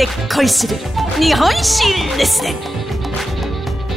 で恋する日本史レッスン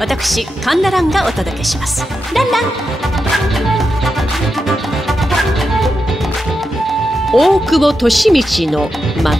私カンナランがお届けします。ランラン。大久保利通の巻。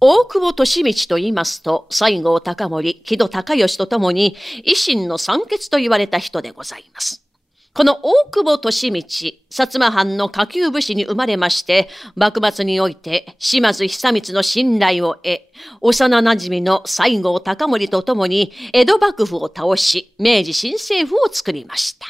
大久保利通と言いますと、西郷隆盛、木戸孝允とともに、維新の三傑と言われた人でございます。この大久保利道、薩摩藩の下級武士に生まれまして、幕末において島津久光の信頼を得、幼馴染の西郷隆盛と共に江戸幕府を倒し、明治新政府を作りました。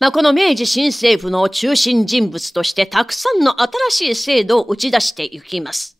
まあ、この明治新政府の中心人物としてたくさんの新しい制度を打ち出していきます。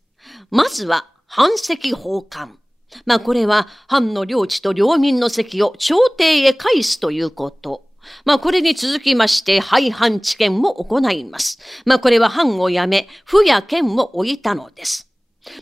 まずは、藩籍奉還。まあ、これは、藩の領地と領民の席を朝廷へ返すということ。まあ、これに続きまして、廃藩置県も行います。まあ、これは藩を辞め、府や県を置いたのです。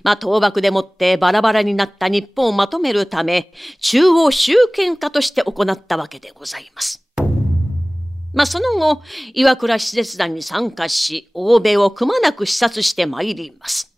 まあ、倒幕でもってバラバラになった日本をまとめるため、中央集権化として行ったわけでございます。まあ、その後、岩倉使節団に参加し、欧米をくまなく視察してまいります。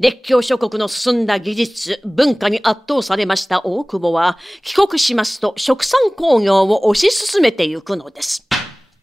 列強諸国の進んだ技術、文化に圧倒されました大久保は、帰国しますと食産工業を推し進めていくのです。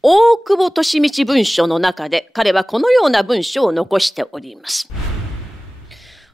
大久保利道文書の中で彼はこのような文書を残しております。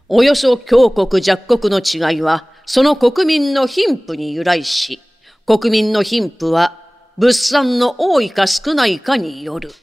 およそ強国弱国の違いは、その国民の貧富に由来し、国民の貧富は物産の多いか少ないかによる。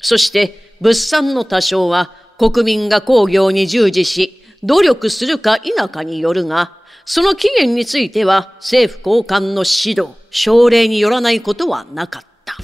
そして物産の多少は国民が工業に従事し、努力するか否かによるが、その期限については政府高官の指導、奨励によらないことはなかった。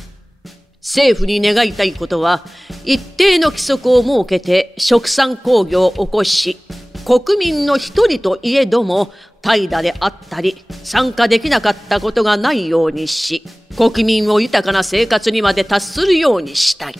政府に願いたいことは、一定の規則を設けて食産工業を起こし、国民の一人といえども怠惰であったり参加できなかったことがないようにし国民を豊かな生活にまで達するようにしたい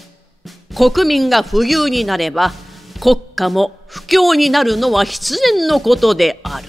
国民が富裕になれば国家も不況になるのは必然のことである。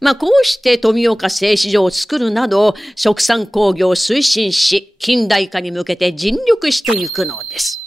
まあ、こうして富岡製糸場を作るなど、食産工業を推進し、近代化に向けて尽力していくのです。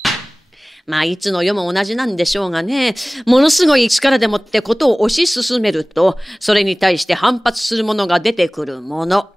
まあ、いつの世も同じなんでしょうがね、ものすごい力でもってことを推し進めると、それに対して反発するものが出てくるもの。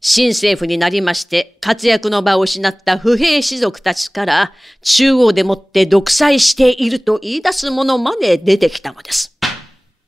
新政府になりまして活躍の場を失った不平士族たちから中央でもって独裁していると言い出すものまで出てきたのです。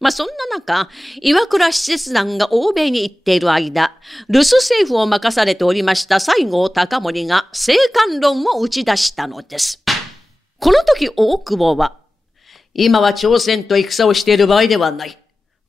まあそんな中、岩倉使節団が欧米に行っている間、留守政府を任されておりました西郷隆盛が政官論を打ち出したのです。この時大久保は、今は朝鮮と戦をしている場合ではない。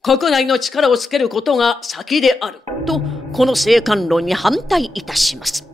国内の力をつけることが先である。と、この政官論に反対いたします。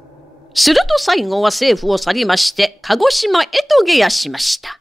すると最後は政府を去りまして、鹿児島へと下野しました。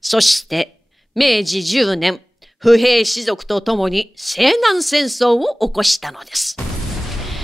そして、明治10年、不平士族と共に西南戦争を起こしたのです。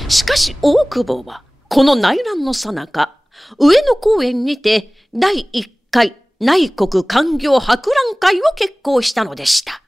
しかし大久保は、この内乱のさなか、上野公園にて第1回内国官業博覧会を決行したのでした。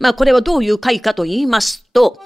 まあこれはどういう会かと言いますと、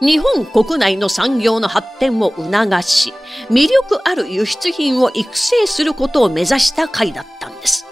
日本国内の産業の発展を促し、魅力ある輸出品を育成することを目指した会だったんです。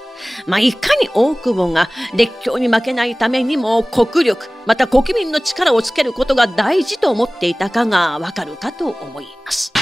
まあ、いかに大久保が列強に負けないためにも国力、また国民の力をつけることが大事と思っていたかがわかるかと思います。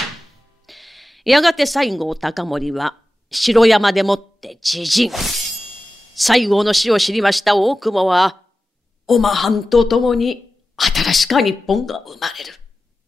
やがて西郷隆盛は城山でもって自陣。西郷の死を知りました大久保は、おま藩と共に新しか日本が生まれる。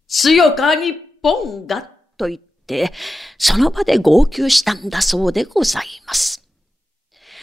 強か日本が、と言って、その場で号泣したんだそうでございます。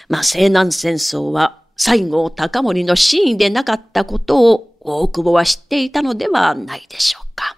まあ、西南戦争は西郷隆盛の真意でなかったことを大久保は知っていたのではないでしょうか。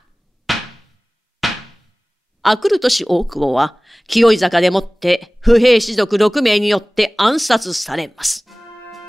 あくる年大久保は、清井坂でもって不平士族6名によって暗殺されます。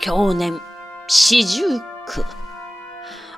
去年、四十九。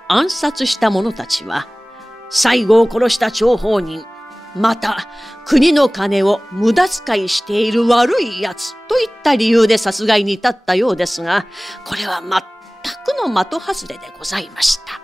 暗殺した者たちは、西郷を殺した張本人、また国の金を無駄遣いしている悪い奴といった理由で殺害に至ったようですが、これは全くの的外れでございました。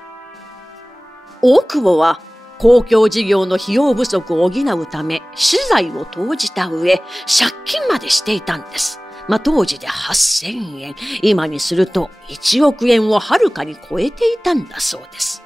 大久保は公共事業の費用不足を補うため、資材を投じた上、借金までしていたんです。まあ、当時で8000円、今にすると1億円をはるかに超えていたんだそうです。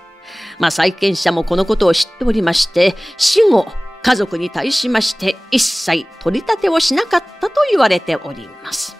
まあ、債権者もこのことを知っておりまして、死後、家族に対しまして一切取り立てをしなかったと言われております。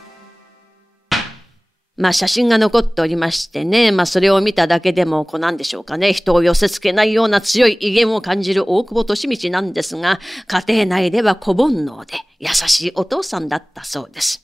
まあ写真が残っておりましてね、まあそれを見ただけでも、こうなんでしょうかね、人を寄せ付けないような強い威厳を感じる大久保利道なんですが、家庭内では小煩悩で優しいお父さんだったそうです。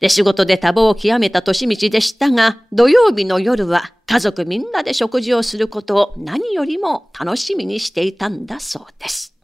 で、仕事で多忙を極めた利道でしたが、土曜日の夜は家族みんなで食事をすることを何よりも楽しみにしていたんだそうです。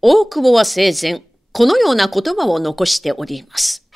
大久保は生前、このような言葉を残しております。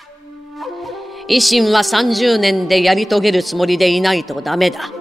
維新は30年でやり遂げるつもりでいないとダメだ。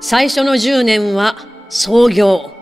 最初の10年は創業。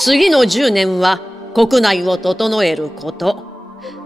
次の10年は国内を整えること。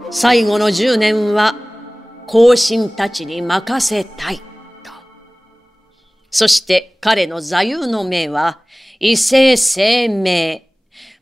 最後の10年は後進たちに任せたい。と。そして彼の座右の銘は、異性生命。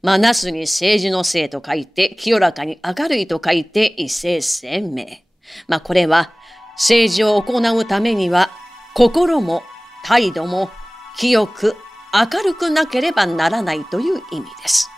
まあ、なすに政治の性と書いて、清らかに明るいと書いて、異性生命。まあ、これは、政治を行うためには、心も態度も清く明るくなければならないという意味です。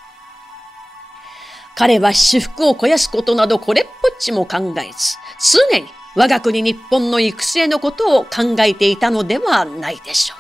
彼は私服を肥やすことなどこれっぽっちも考えず、常に我が国日本の育成のことを考えていたのではないでしょう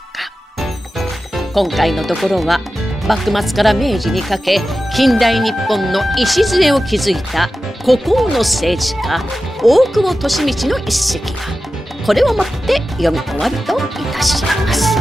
か。今回のところは、幕末から明治にかけ、近代日本の礎を築いた孤高の政治家、大久保利通の一席は、これをもって読み終わりといたします。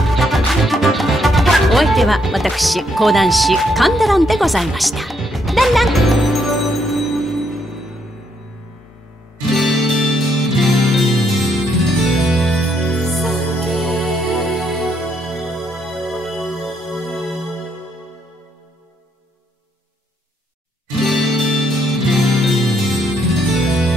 お相手は私講談師神田蘭でございました。ランラン